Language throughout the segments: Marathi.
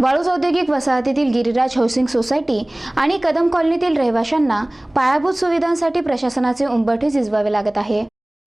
वाळूज औद्योगिक वसाहतीतील गिरिराज हाऊसिंग सोसायटी आणि कदम कॉलनीतील रहिवाशांना पायाभूत सुविधांसाठी प्रशासनाचे उंबरठे झिजवावे लागत आहे.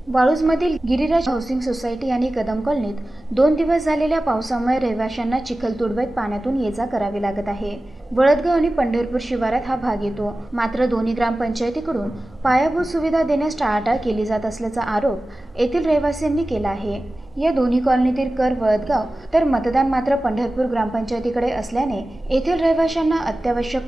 वाळूजमधील गिरिराज हाऊसिंग सोसायटी आणि कदम कॉलनीत दोन दिवस झालेल्या पावसामुळे रहिवाशांना चिखल पाण्यातून ये जा करावी लागत आहे. वळदगाव आणि पंढरपूर शिवारात हा भाग येतो. मात्र दोन्ही ग्रामपंचायतीकडून पायाभूत सुविधा देण्यास टाळाटाळ केली जात असल्याचा आरोप येथील रहिवासींनी केला आहे. या दोन्ही कॉलनीतील कर वळदगाव तर मतदान मात्र पंढरपूर ग्रामपंचायतीकडे असल्याने येथील रहिवाशांना अत्यावश्यक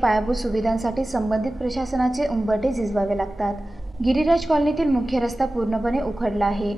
पायाभूत सुविधांसाठी संबंधित प्रशासनाचे उंबरटे झिजवावे लागतात. गिरिराज कॉलनीतील मुख्य रस्ता पूर्णपणे उखडला आहे.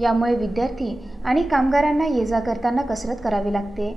यामुळे विद्यार्थी आणि कामगारांना ये जा करताना कसरत करावी लागते.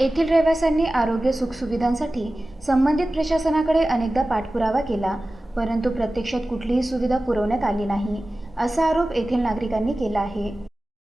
येथील रहिवाशांनी आरोग्य सुखसुविधांसाठी संबंधित प्रशासनाकडे अनेकदा पाठपुरावा केला परंतु प्रत्यक्षात कुठलीही सुविधा पुरवण्यात आली नाही असा आरोप येथील नागरिकांनी केला आहे.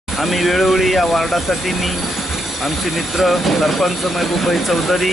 आम्ही वेळोवेळी या वार्डासाठी मी आमचे मित्र सरपंच महबूबभाई चौधरी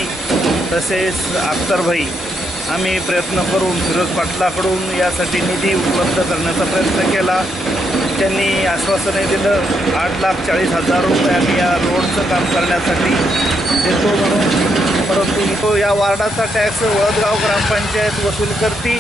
तसेच अख्तरभाई आम्ही प्रयत्न करून फिरोज पाटलाकडून यासाठी निधी उपलब्ध करण्याचा प्रयत्न केला. त्यांनी आश्वासने दिलं आठ लाख चाळीस हजार रुपये आम्ही या रोडचं काम करण्यासाठी देतो म्हणून. परंतु तो या वार्डाचा टॅक्स वळदगाव ग्रामपंचायत वसूल करते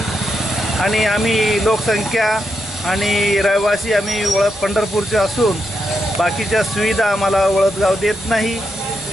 आणि आम्ही लोकसंख्या आणि रहिवासी आम्ही वळ पंढरपूरचे असून बाकीच्या सुविधा आम्हाला वळदगाव देत नाही.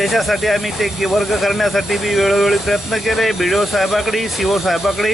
त्याच्यासाठी आम्ही ते वर्ग करण्यासाठी मी वेळोवेळी प्रयत्न केले. बी डी ओ साहेबाकडे सी ओ साहेबाकडे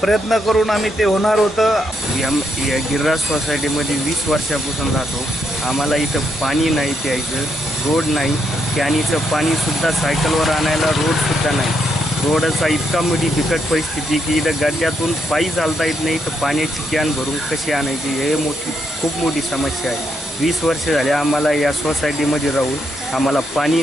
प्रयत्न करून आम्ही ते होणार होतं. या या गिरिराज सोसायटीमध्ये वीस वर्षापासून राहतो. आम्हाला इथं पाणी नाही प्यायचं रोड नाही. कॅनीचं पाणीसुद्धा सायकलवर आणायला रोडसुद्धा नाही. रोडचा इतका मोठी बिकट परिस्थिती की इथं गड्ड्यातून पायी चालता येत नाही तर पाण्याची कॅन भरून कशी आणायची? हे मोठी खूप मोठी समस्या आहे. वीस वर्ष झाले आम्हाला या सोसायटीमध्ये राहून आम्हाला पाणी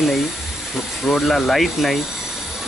नाही. रोडला लाइट नाही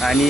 आणि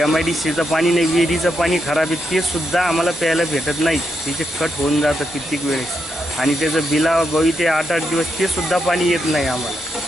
एम आय डी सीचं पाणी नाही विहिरीचं पाणी खराब आहे ते सुद्धा आम्हाला प्यायला भेटत नाही. तिचे कट होऊन जातं कित्येक वेळेस. आणि त्याचं बिला गवी ते आठ आठ दिवस ते सुद्धा पाणी येत नाही आम्हाला.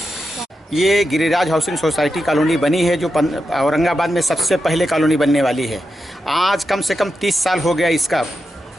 ये गिरिराज हाउसिंग सोसाइटी कॉलोनी बनी है जो पन- औरंगाबाद में सबसे पहले कॉलोनी बनने वाली है। आज कम से कम तीस साल हो गया इसका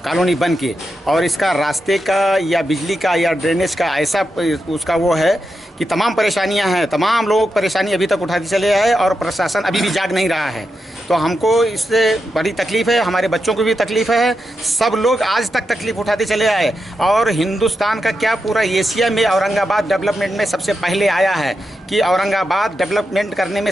कॉलोनी बन के। और इसका रास्ते का या बिजली का या ड्रेनेज का ऐसा उसका वो है कि तमाम परेशानियाँ हैं, तमाम लोग परेशानी अभी तक उठाते चले आए और प्रशासन अभी भी जाग नहीं रहा है। तो हमको इससे बड़ी तकलीफ़ है, हमारे बच्चों को भी तकलीफ़ है, सब लोग आज तक तकलीफ़ उठाते चले आए। और हिंदुस्तान का क्या पूरा एशिया में औरंगाबाद डेवलपमेंट में सबसे पहले आया है कि औरंगाबाद डेवलपमेंट करने में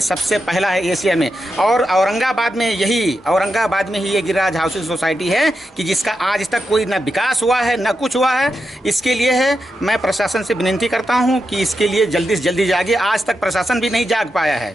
सबसे पहला है एशिया में। और औरंगाबाद में यही, औरंगाबाद में ही ये गिरिराज हाउसिंग सोसाइटी है कि जिसका आज तक कोई ना विकास हुआ है, न कुछ हुआ है। इसके लिए है, मैं प्रशासन से विनती करता हूँ कि इसके लिए जल्दी से जल्दी जागे। आज तक प्रशासन भी नहीं जाग पाया है।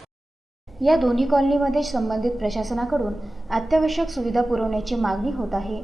या दोन्ही कॉलनीमध्ये संबंधित प्रशासनाकडून अत्यावश्यक सुविधा पुरवण्याची मागणी होत आहे.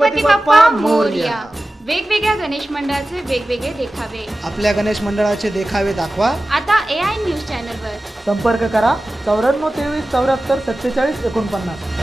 गणपती बाप्पा मोरया. वेगवेगळ्या गणेश मंडळाचे वेगवेगळे देखावे. आपल्या गणेश मंडळाचे देखावे दाखवा. आता ए आय न्यूज चॅनलवर. संपर्क करा चौऱ्याण्णव तेवीस चौऱ्याहत्तर सत्तेचाळीस एकोणपन्नास.